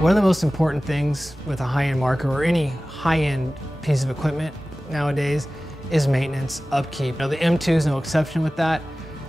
One of the most important things with a high-end marker or any high-end piece of equipment nowadays is maintenance, upkeep. Now the M2 is no exception with that.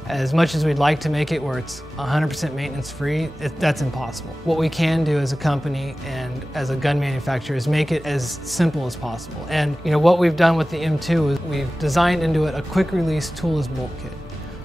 As much as we'd like to make it where it's 100% maintenance free, it, that's impossible. What we can do as a company and as a gun manufacturer is make it as simple as possible. And you know what we've done with the M2 is we've designed into it a quick release toolless bolt kit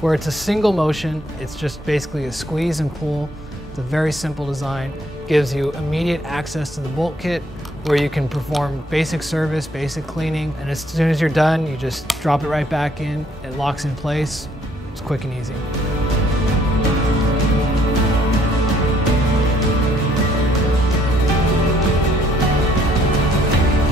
where it's a single motion, it's just basically a squeeze and pull it's a very simple design, gives you immediate access to the bolt kit where you can perform basic service, basic cleaning, and as soon as you're done, you just drop it right back in, it locks in place, it's quick and easy.